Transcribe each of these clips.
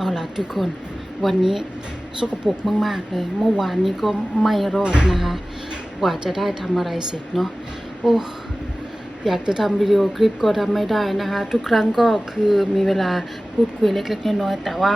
เอาล่ะทุกคนวันนี้สกปรกมาก ๆ เลย เมื่อวานนี้ก็ไม่รอดนะคะ กว่าจะได้ทำอะไรเสร็จเนาะโอ้อยากจะทำวิดีโอคลิปก็ทำไม่ได้นะคะ ทุกครั้งก็คือมีเวลาพูดคุยเล็ก ๆ น้อยๆแต่ว่า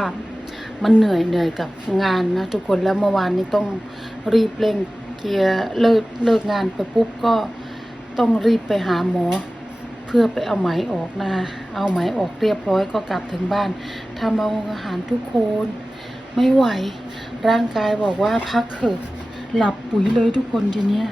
มันเหนื่อยเหนื่อยกับงานนะทุกคนแล้วเมื่อวานนี้ต้องรีบเร่งเกียร์เลิกเลิกงานไปปุ๊บก็ต้องรีบไปหาหมอ เพื่อไปเอาไหมออกนะ เอาไหมออกเรียบร้อยก็กลับถึงบ้านทำเอาอาหารทุกคนไม่ไหว ร่างกายบอกว่าพักเถอะหลับปุ๋ยเลยทุกคนทีเนี้ย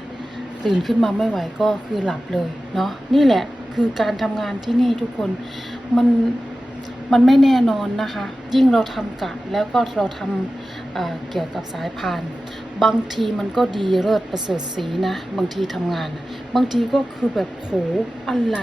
ตื่นขึ้นมาไม่ไหวก็คือหลับเลยเนาะนี่แหละคือการทำงานที่นี่ทุกคนมัน มันไม่แน่นอนนะคะ ยิ่งเราทำกะแล้วก็เราทำเเกี่ยวกับสายพาน บางทีมันก็ดีเลิศประเสริฐสีนะ บางทีทำงาน บางทีก็คือแบบโหอะไร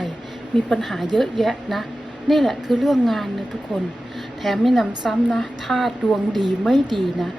มีปัญหาเยอะแยะนะ นี่แหละคือเรื่องงานนะทุกคน แถมไม่นำซ้ำนะ ถ้าดวงดีไม่ดีนะ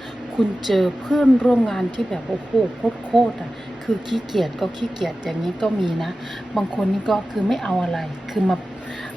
คุณเจอเพื่อนร่วมงานที่แบบโอ้โหโคตรอะ คือขี้เกียจก็ขี้เกียจอย่างนี้ก็มีนะ บางคนนี่ก็คือไม่เอาอะไร คือมา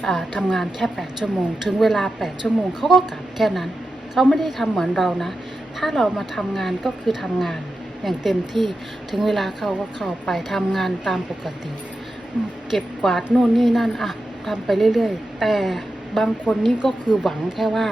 อ่าทำงานแค่8ชั่วโมง ถึงเวลา8ชั่วโมงเขาก็กลับแค่นั้น เขาไม่ได้ทำเหมือนเรานะ ถ้าเรามาทำงานก็คือทำงานอย่างเต็มที่ ถึงเวลาเขาก็เข้าไปทำงานตามปกติ เก็บกวาดโน่นนี่นั่นอะทำไปเรื่อยๆ แต่บางคนนี่ก็คือหวังแค่ว่า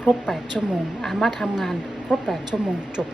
ครบ 8 ชั่วโมงอามาทำงาน รบ8ชั่วโมงจบ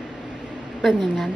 เป็นอย่างนั้น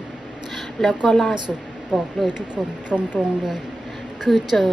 แล้วก็ล่าสุดบอกเลยทุกคนตรงๆเลย คือเจอ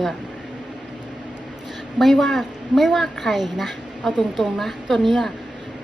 ไม่ว่าไม่ว่าใครนะ เอาตรงๆนะ ตัวนี้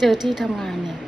เจอที่ทำงานเนี่ย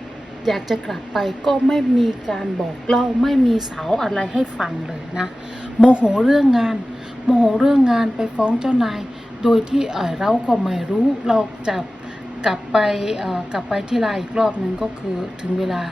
อยากจะกลับไปก็ไม่มีการบอกเล่าไม่มีสาวอะไรให้ฟังเลยนะ โมโหเรื่องงาน โมโหเรื่องงานไปฟ้องเจ้านาย โดยที่เออเราก็ไม่รู้เราจะ กลับไปกลับไปที่ไลน์อีกรอบหนึ่งก็คือถึงเวลา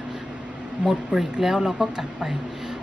หมดเบรกแล้วเราก็กลับไป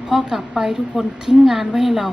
พอกลับไปทุกคนทิ้งงานไว้ให้เรา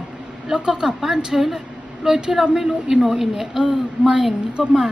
แล้วก็กลับบ้านเฉยเลย โดยที่เราไม่รู้อินโนอินเนเออมาอย่างนี้ก็มา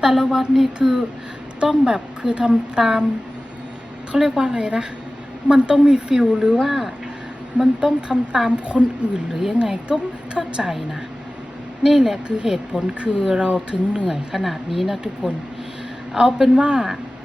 แต่ละวันนี่คือต้องแบบคือทำตามเขาเรียกว่าอะไรนะ มันต้องมีฟิลหรือว่า มันต้องทำตามคนอื่นหรือยังไงก็ไม่เข้าใจนะ นี่แหละคือเหตุผลคือเราถึงเหนื่อยขนาดนี้นะทุกคน เอาเป็นว่า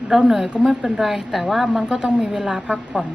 เราเหนื่อยก็ไม่เป็นไร แต่ว่ามันก็ต้องมีเวลาพักผ่อน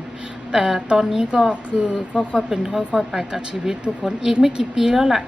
แต่ตอนนี้ก็คือก็ค่อยเป็นค่อย ๆ ไปกับชีวิตทุกคนอีกไม่กี่ปีแล้วแหละ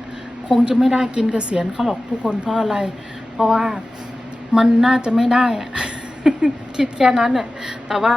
คงจะไม่ได้กินเกษียณเขาหรอกทุกคนเพราะอะไร เพราะว่ามันน่าจะไม่ได้อะคิดแค่นั้นแหละแต่ว่า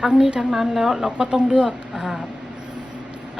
ทั้งนี้ทั้งนั้นแล้วเราก็ต้องเลือกอ่า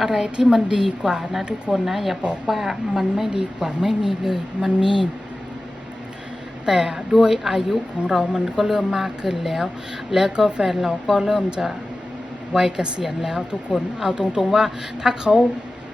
อะไรที่มันดีกว่านะทุกคนนะ อย่าบอกว่ามันไม่ดีกว่าไม่มีเลย มันมี แต่ด้วยอายุของเรามันก็เริ่มมากขึ้นแล้ว แล้วก็แฟนเราก็เริ่มจะวัยเกษียณแล้วทุกคนเอาตรงๆว่าถ้าเขา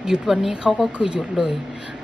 หยุดวันนี้เขาก็คือหยุดเลย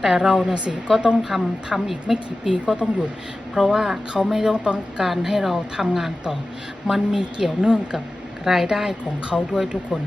แต่เราเนะสิก็ต้องทำทำอีกไม่กี่ปีก็ต้องหยุด เพราะว่าเขาไม่ต้องต้องการให้เราทำงานต่อ มันมีเกี่ยวเนื่องกับรายได้ของเขาด้วยทุกคน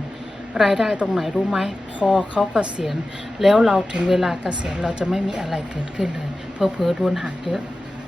รายได้ตรงไหนรู้ไหมพอเขาเกษียณแล้วเราถึงเวลาเกษียณเราจะไม่มีอะไรเกิดขึ้นเลย เพอเพอโดนหักเยอะ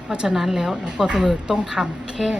เพราะฉะนั้นแล้วเราก็เลยต้องทำแค่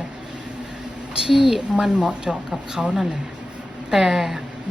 ที่มันเหมาะเจาะกับเขานั่นแหละแต่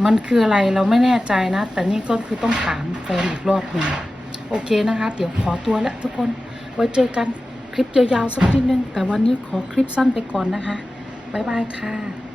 มันคืออะไรเราไม่แน่ใจนะ แต่นี่ก็คือต้องถามแฟนอีกรอบหนึ่งโอเคนะคะ เดี๋ยวขอตัวแล้วทุกคนไว้เจอกันคลิปยาวๆสักนิดนึง แต่วันนี้ขอคลิปสั้นไปก่อนนะคะบ๊ายบายค่ะ